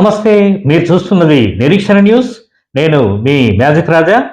నమస్తే మీరు చూస్తున్నది నిరీక్షణ న్యూస్. నేను మీ మ్యాజిక్ రాజా.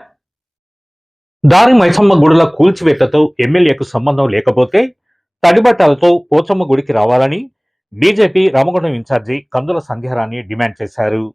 దారి మైసమ్మ గుడుల కూల్చివేతతో ఎమ్మెల్యేకు సంబంధం లేకపోతే తడిబట్టలతో పోచమ్మ గుడికి రావాలని బీజేపీ రామగుండం ఇన్ఛార్జి కందుల సంధ్యారాన్ని డిమాండ్ చేశారు.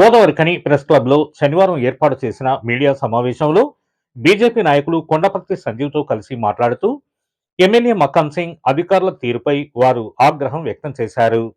గోదావరికని ప్రెస్ క్లబ్లో శనివారం ఏర్పాటు చేసిన మీడియా సమావేశంలో బీజేపీ నాయకులు కొండపర్తి సంజీవ్తో కలిసి మాట్లాడుతూ ఎమ్మెల్యే మక్కన్ సింగ్ అధికారుల తీరుపై వారు ఆగ్రహం వ్యక్తం చేశారు.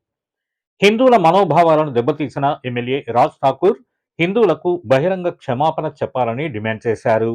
హిందువుల మనోభావాలను దెబ్బతీసిన ఎమ్మెల్యే రాజ్ ఠాకూర్ హిందువులకు బహిరంగ క్షమాపణ చెప్పాలని డిమాండ్ చేశారు.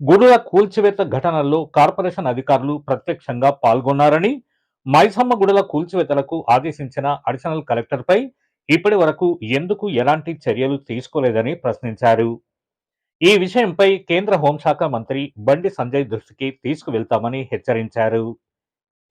గుడుల కూల్చివేత ఘటనల్లో కార్పొరేషన్ అధికారులు ప్రత్యక్షంగా పాల్గొన్నారని మైసమ్మ గుడుల కూల్చివేతలకు ఆదేశించిన అడిషనల్ కలెక్టర్పై ఇప్పటి వరకు ఎందుకు ఎలాంటి చర్యలు తీసుకోలేదని ప్రశ్నించారు. ఈ విషయంపై కేంద్ర హోంశాఖ మంత్రి బండి సంజయ్ దృష్టికి తీసుకువెళ్తామని హెచ్చరించారు.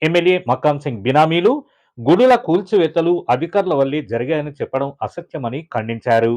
ఎమ్మెల్యే మకాన్ సింగ్ బినామీలు గుడుల కూల్చివేతలు అధికారుల వల్లే జరిగాయని చెప్పడం అసత్యమని ఖండించారు.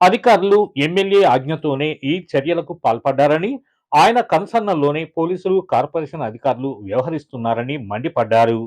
అధికారులు ఎమ్మెల్యే ఆజ్ఞతోనే ఈ చర్యలకు పాల్పడ్డారని ఆయన కన్సర్నల్లోనే పోలీసులు కార్పొరేషన్ అధికారులు వ్యవహరిస్తున్నారని మండిపడ్డారు.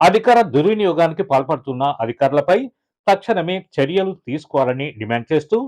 అధికార దుర్వినియోగానికి పాల్పడుతున్న అధికారులపై తక్షణమే చర్యలు తీసుకోవాలని డిమాండ్ చేస్తూ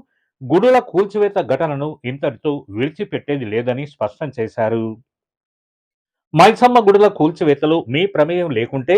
గుడుల కూల్చివేత ఘటనను ఇంతటితో విడిచిపెట్టేది లేదని స్పష్టం చేశారు. మైసమ్మ గుడుల కూల్చివేతలో మీ ప్రమేయం లేకుంటే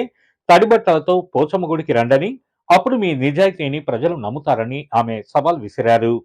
తడిబట్టలతో పోచమ్మ గుడికి రండని అప్పుడు మీ నిజాయితీని ప్రజలు నమ్ముతారని ఆమె సవాల్ విసిరారు.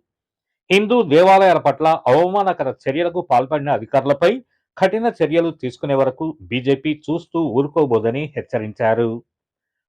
హిందూ దేవాలయాల పట్ల అవమానకర చర్యలకు పాల్పడిన అధికారులపై కఠిన చర్యలు తీసుకునే వరకు బీజేపీ చూస్తూ ఊరుకోబోదని హెచ్చరించారు.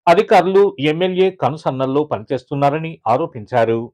అధికారులు ఎమ్మెల్యే కనుసన్నల్లో పనిచేస్తున్నారని ఆరోపించారు.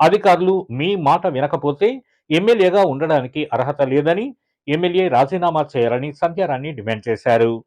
అధికారులు మీ మాట వినకపోతే ఎమ్మెల్యేగా ఉండడానికి అర్హత లేదని ఎమ్మెల్యే రాజీనామా చేయాలని సంధ్యారాణి డిమాండ్ చేశారు.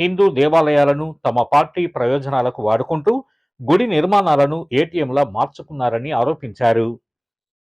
హిందూ దేవాలయాలను తమ పార్టీ ప్రయోజనాలకు వాడుకుంటూ గుడి నిర్మాణాలను ఏటీఎంలా మార్చుకున్నారని ఆరోపించారు.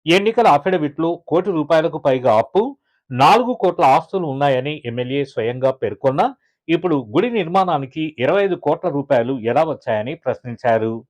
ఎన్నికల అఫిడవిట్లో కోటి రూపాయలకు పైగా అప్పు నాలుగు కోట్ల ఆస్తులు ఉన్నాయని ఎమ్మెల్యే స్వయంగా పేర్కొన్నా ఇప్పుడు గుడి నిర్మాణానికి ఇరవై ఐదు కోట్ల రూపాయలు ఎలా వచ్చాయని ప్రశ్నించారు.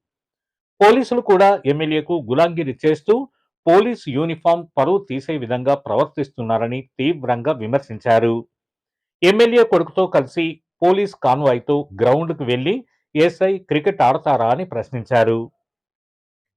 పోలీసులు కూడా ఎమ్మెల్యేకు గులాంగిరి చేస్తూ పోలీస్ యూనిఫామ్ పరువు తీసే విధంగా ప్రవర్తిస్తున్నారని తీవ్రంగా విమర్శించారు. ఎమ్మెల్యే కొడుకుతో కలిసి పోలీస్ కాన్వాయ్తో గ్రౌండ్కు వెళ్ళి ఎస్ఐ క్రికెట్ ఆడతారా అని ప్రశ్నించారు.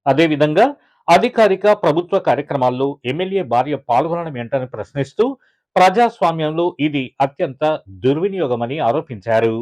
అదేవిధంగా అధికారిక ప్రభుత్వ కార్యక్రమాల్లో ఎమ్మెల్యే భార్య పాల్గొనడం ఏంటని ప్రశ్నిస్తూ ప్రజాస్వామ్యంలో ఇది అత్యంత దుర్వినియోగమని ఆరోపించారు.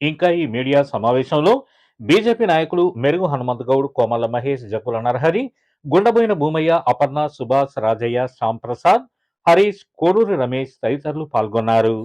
ఇంకా ఈ మీడియా సమావేశంలో బీజేపీ నాయకులు మెరుగు హనుమంత్ గౌడ్ కోమల మహేష్ జకుల నరహరి గుండబోయిన భూమయ్య అపర్ణ సుభాష్ రాజయ్య శ్యాంప్రసాద్ హరీష్ కోడూరి రమేష్ తదితరులు పాల్గొన్నారు.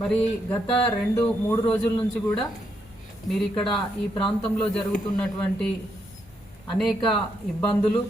మరి గత రెండు మూడు రోజుల నుంచి కూడా మీరు ఇక్కడ ఈ ప్రాంతంలో జరుగుతున్నటువంటి అనేక ఇబ్బందులు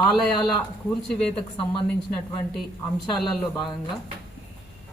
ఆలయాల కూల్చివేతకు సంబంధించినటువంటి అంశాలలో భాగంగా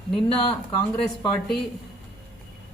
నిన్న కాంగ్రెస్ పార్టీ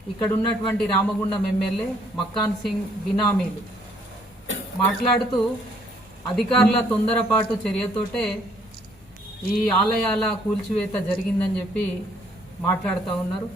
ఇక్కడ ఉన్నటువంటి రామగుండం ఎమ్మెల్యే మక్కాన్ సింగ్ బినామీలు మాట్లాడుతూ అధికారుల తొందరపాటు చర్యతోటే ఈ ఆలయాల కూల్చివేత జరిగిందని చెప్పి మాట్లాడుతూ ఉన్నారు.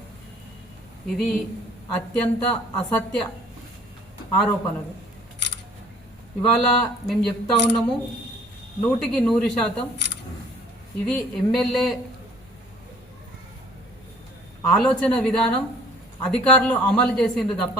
ఇది అత్యంత అసత్య ఆరోపణలు. ఇవాళ మేము చెప్తా ఉన్నాము నూటికి నూరు శాతం ఇది ఎమ్మెల్యే ఆలోచన విధానం అధికారులు అమలు చేసింది తప్ప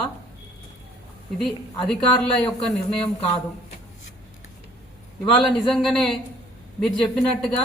ఇది అధికారుల యొక్క నిర్ణయం కాదు. ఇవాళ నిజంగానే మీరు చెప్పినట్టుగా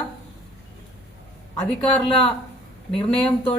అధికారుల నిర్ణయంతో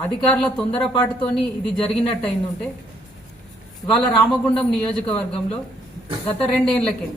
అధికారుల తొందరపాటుతోని ఇది జరిగినట్టు అయిందుంటే ఇవాళ రామగుండం నియోజకవర్గంలో గత రెండేళ్ళకే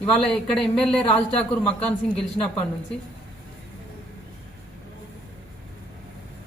ఇవాళ ఇక్కడ ఎమ్మెల్యే రాజ్ ఠాకూర్ మక్కాన్ సింగ్ గెలిచినప్పటి నుంచి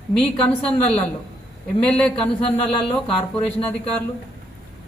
మీ కనుసన్నలలో ఎమ్మెల్యే కనుసన్నలలో కార్పొరేషన్ అధికారులు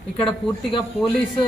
ఇక్కడ పూర్తిగా పోలీసు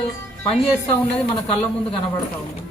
పనిచేస్తూ ఉన్నది మన కళ్ళ ముందు కనబడతా ఉంది.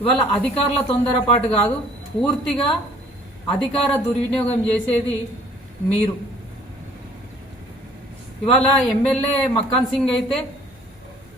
ఇవాళ అధికారుల తొందరపాటు కాదు పూర్తిగా అధికార దుర్వినియోగం చేసేది మీరు. ఇవాళ ఎమ్మెల్యే మక్కాన్ సింగ్ అయితే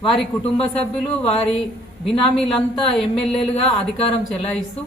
వారి కుటుంబ సభ్యులు వారి బినామీలంతా ఎమ్మెల్యేలుగా అధికారం చెలాయిస్తూ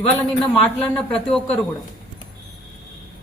ఇవాళ నిన్న మాట్లాడిన ప్రతి ఒక్కరు కూడా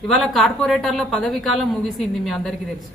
ఇవాళ కార్పొరేటర్ల పదవీ కాలం ముగిసింది మీ అందరికీ తెలుసు.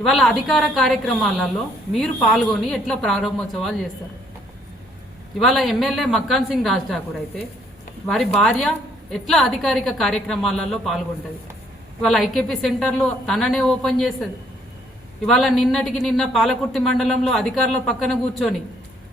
ఇవాళ అధికార కార్యక్రమాలలో మీరు పాల్గొని ఎట్లా ప్రారంభోత్సవాలు చేస్తారు? ఇవాళ ఎమ్మెల్యే మక్కాన్ సింగ్ రాజ్ ఠాకూర్ అయితే వారి భార్య ఎట్లా అధికారిక కార్యక్రమాలలో పాల్గొంటుంది. ఇవాళ ఐకేపీ సెంటర్లో తననే ఓపెన్ చేస్తుంది. ఇవాళ నిన్నటికి నిన్న పాలకుర్తి మండలంలో అధికారుల పక్కన కూర్చొని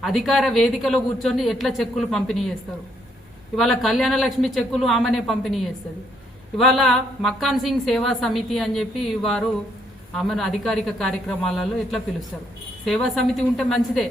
అధికార వేదికలో కూర్చొని ఎట్లా చెక్కులు పంపిణీ చేస్తారు? ఇవాళ కళ్యాణలక్ష్మి చెక్కులు ఆమెనే పంపిణీ చేస్తుంది. ఇవాళ మక్కాన్ సింగ్ సేవా సమితి అని చెప్పి వారు ఆమెను అధికారిక కార్యక్రమాలలో ఎట్లా పిలుస్తారు? సేవా సమితి ఉంటే మంచిదే.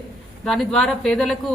దాని ద్వారా పేదలకు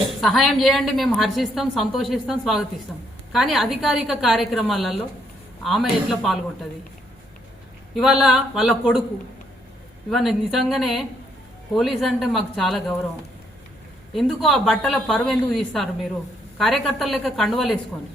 సహాయం చేయండి మేము హర్షిస్తాం సంతోషిస్తాం స్వాగతిస్తాం. కానీ అధికారిక కార్యక్రమాలలో ఆమె ఎట్లా పాల్గొంటుంది? ఇవాళ వాళ్ళ కొడుకు. ఇవాళ నిజంగానే పోలీస్ అంటే మాకు చాలా గౌరవం. ఎందుకు ఆ బట్టల పరువు ఎందుకు తీస్తారు మీరు? కార్యకర్తల లెక్క కండువలు వేసుకొని.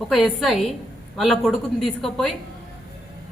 ఒక ఎస్ఐ వాళ్ళ కొడుకుని తీసుకుపోయి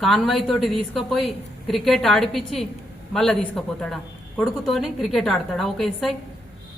కాన్వాయ్ తోటి తీసుకుపోయి క్రికెట్ ఆడిపించి మళ్ళీ తీసుకుపోతాడా? కొడుకుతోని క్రికెట్ ఆడతాడా? ఒక ఎస్ఐ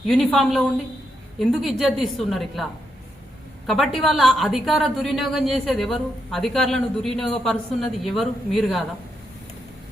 యూనిఫామ్లో ఉండి ఎందుకు ఇజ్జత్ తీస్తున్నారు ఇట్లా? కాబట్టి వాళ్ళ అధికార దుర్వినియోగం చేసేది ఎవరు? అధికారులను దుర్వినియోగపరుస్తున్నది ఎవరు? మీరు కాదా?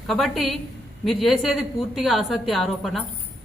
కాబట్టి మీరు చేసేది పూర్తిగా అసత్య ఆరోపణ.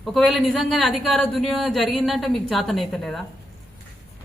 ఒకవేళ నిజంగానే అధికార దుర్వినియోగం జరిగిందంటే మీకు చేతనైతలేదా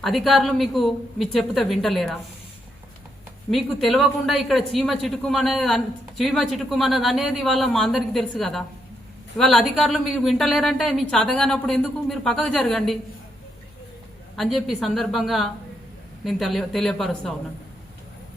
అధికారులు మీకు మీ చెప్తే వింటలేరా? మీకు తెలియకుండా ఇక్కడ చీమ చిటుకుమనేది చీమ చిటుకుమన్నది అనేది వాళ్ళ మా అందరికీ తెలుసు కదా. ఇవాళ అధికారులు మీరు వింటలేరంటే మీ చేతగానప్పుడు ఎందుకు? మీరు పక్కకు జరగండి. అని చెప్పి సందర్భంగా నేను తెలియ తెలియపరుస్తూ ఉన్నాను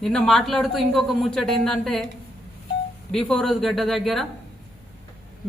నిన్న మాట్లాడుతూ ఇంకొక ముచ్చట ఏంటంటే బిఫోర్ రోజు గడ్డ దగ్గర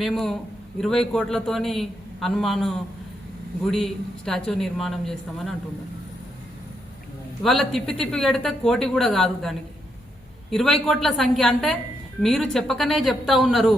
మేము ఇరవై కోట్లతోని హనుమాను గుడి స్టాచ్యూ నిర్మాణం చేస్తామని అంటున్నారు. ఇవాళ తిప్పి తిప్పి కడితే కోటి కూడా కాదు దానికి. ఇరవై కోట్ల సంఖ్య అంటే మీరు చెప్పకనే చెప్తా ఉన్నారు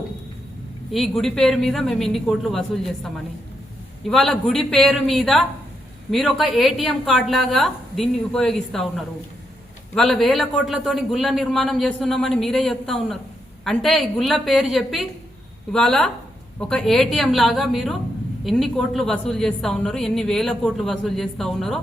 ఈ గుడి పేరు మీద మేము ఇన్ని కోట్లు వసూలు చేస్తామని. ఇవాళ గుడి పేరు మీద మీరు ఒక ఏటీఎం కార్డ్ లాగా దీన్ని ఉపయోగిస్తా ఉన్నారు. ఇవాళ వేల కోట్లతోని గుళ్ళ నిర్మాణం చేస్తున్నామని మీరే చెప్తా ఉన్నారు. అంటే ఈ గుళ్ళ పేరు చెప్పి ఇవాళ ఒక ఏటీఎం లాగా మీరు ఎన్ని కోట్లు వసూలు చేస్తా ఉన్నారు ఎన్ని వేల కోట్లు వసూలు చేస్తా ఉన్నారో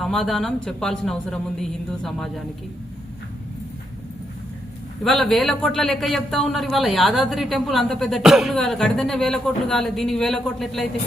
సమాధానం చెప్పాల్సిన అవసరం ఉంది హిందూ సమాజానికి. ఇవాళ వేల కోట్ల లెక్క చెప్తా ఉన్నారు. ఇవాళ యాదాద్రి టెంపుల్ అంత పెద్ద టెంపుల్ కాదు కడితేనే వేల కోట్లు కాలేదు దీనికి వేల కోట్లు ఎట్లయితే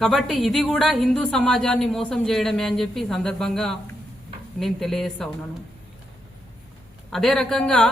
కాబట్టి ఇది కూడా హిందూ సమాజాన్ని మోసం చేయడమే అని చెప్పి సందర్భంగా నేను తెలియజేస్తా ఉన్నాను. అదే రకంగా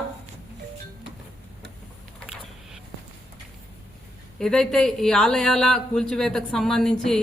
ఏదైతే ఈ ఆలయాల కూల్చివేతకు సంబంధించి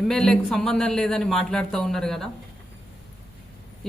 ఎమ్మెల్యేకు సంబంధం లేదని మాట్లాడుతూ ఉన్నారు కదా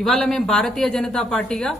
ఇవాళ మేము భారతీయ జనతా పార్టీగా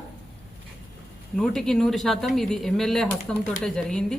నూటికి నూరు శాతం ఇది ఎమ్మెల్యే హస్తంతో జరిగింది.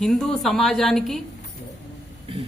హిందూ సమాజానికి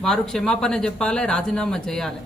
వారు క్షమాపణ చెప్పాలి రాజీనామా చేయాలి.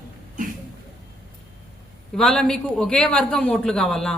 ఇవాళ మీకు ఒకే వర్గం ఓట్లు కావాలా?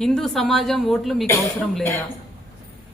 హిందూ సమాజం ఓట్లు మీకు అవసరం లేదా?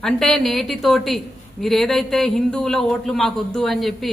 అంటే నేటితోటి మీరు ఏదైతే హిందువుల ఓట్లు మాకు వద్దు అని చెప్పి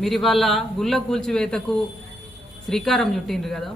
మీరు ఇవాళ గుళ్ళ కూల్చివేతకు శ్రీకారం చుట్టిండ్రు కదా?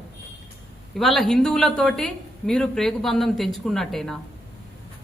ఇవాళ హిందువులతోటి మీరు ప్రేగుబంధం తెంచుకున్నట్టేనా?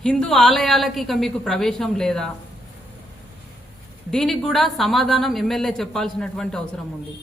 హిందూ ఆలయాలకి ఇక మీకు ప్రవేశం లేదా? దీనికి కూడా సమాధానం ఎమ్మెల్యే చెప్పాల్సినటువంటి అవసరం ఉంది.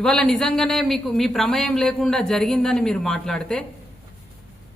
ఇవాళ నిజంగానే మీకు మీ ప్రమేయం లేకుండా జరిగిందని మీరు మాట్లాడితే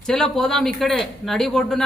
చలో పోదాం ఇక్కడే నడి ఒడ్డున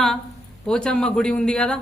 పోచమ్మ గుడి ఉంది కదా.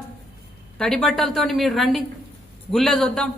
తడి బట్టలతోని మీరు రండి గుళ్ళే చూద్దాం.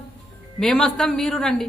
మేమస్తాం మీరు రండి.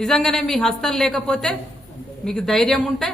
నిజంగానే మీ హస్తం లేకపోతే మీకు ధైర్యం ఉంటే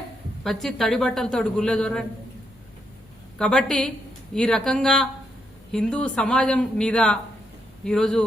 వచ్చి తడి బట్టలతోటి గుళ్ళే చూడండి. కాబట్టి ఈ రకంగా హిందూ సమాజం మీద ఈరోజు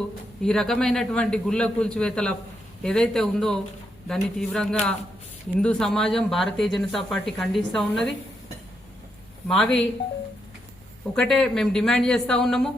ఈ రకమైనటువంటి గుళ్ళ కూల్చివేతల ఏదైతే ఉందో దాన్ని తీవ్రంగా హిందూ సమాజం భారతీయ జనతా పార్టీ ఖండిస్తూ ఉన్నది. మావి ఒకటే మేము డిమాండ్ చేస్తూ ఉన్నాము.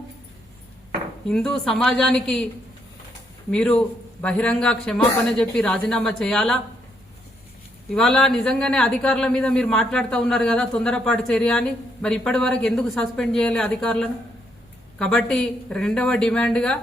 హిందూ సమాజానికి మీరు బహిరంగ క్షమాపణ చెప్పి రాజీనామా చేయాలా? ఇవాళ నిజంగానే అధికారుల మీద మీరు మాట్లాడుతూ ఉన్నారు కదా తొందరపాటు చర్య అని మరి ఇప్పటి వరకు ఎందుకు సస్పెండ్ చేయాలి అధికారులను? కాబట్టి రెండవ డిమాండ్గా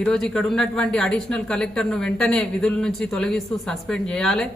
ఈరోజు ఇక్కడ ఉన్నటువంటి అడిషనల్ కలెక్టర్ను వెంటనే విధుల నుంచి తొలగిస్తూ సస్పెండ్ చేయాలి.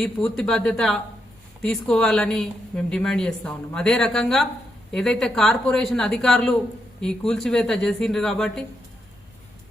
ఈ పూర్తి బాధ్యత తీసుకోవాలని మేము డిమాండ్ చేస్తా ఉన్నాం. అదే రకంగా ఏదైతే కార్పొరేషన్ అధికారులు ఈ కూల్చివేత చేసిండ్రు కాబట్టి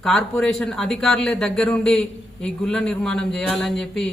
కార్పొరేషన్ అధికారులే దగ్గరుండి ఈ గుళ్ళ నిర్మాణం చేయాలని చెప్పి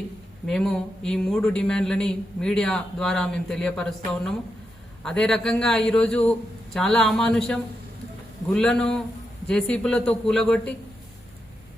మేము ఈ మూడు డిమాండ్లని మీడియా ద్వారా మేము తెలియపరుస్తూ ఉన్నాము. అదే రకంగా ఈరోజు చాలా అమానుషం గుళ్ళను జేసీపీలతో కూలగొట్టి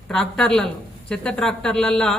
ట్రాక్టర్లలో చెత్త ట్రాక్టర్లల్లో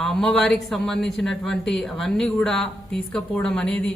ఆ అమ్మవారికి సంబంధించినటువంటి అవన్నీ కూడా తీసుకుపోవడం అనేది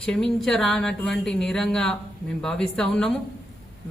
క్షమించరానటువంటి నేరంగా మేము భావిస్తూ ఉన్నాము.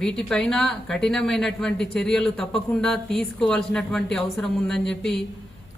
వీటిపైన కఠినమైనటువంటి చర్యలు తప్పకుండా తీసుకోవాల్సినటువంటి అవసరం ఉందని చెప్పి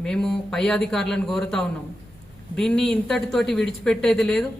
మేము పై అధికారులను కోరుతా ఉన్నాము. దీన్ని ఇంతటితోటి విడిచిపెట్టేది లేదు.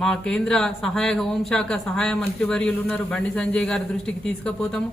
మా కేంద్ర సహాయ హోంశాఖ సహాయ మంత్రివర్యులు ఉన్నారు బండి సంజయ్ గారి దృష్టికి తీసుకుపోతాము.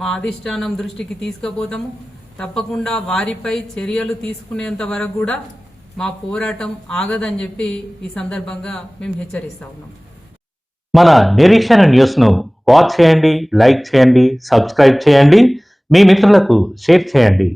మా అధిష్టానం దృష్టికి తీసుకుపోతాము. తప్పకుండా వారిపై చర్యలు తీసుకునేంత వరకు కూడా మా పోరాటం ఆగదని చెప్పి ఈ సందర్భంగా మేము హెచ్చరిస్తా ఉన్నాం. మన నిరీక్షణ న్యూస్ను వాచ్ చేయండి లైక్ చేయండి సబ్స్క్రైబ్ చేయండి. మీ మిత్రులకు షేర్ చేయండి.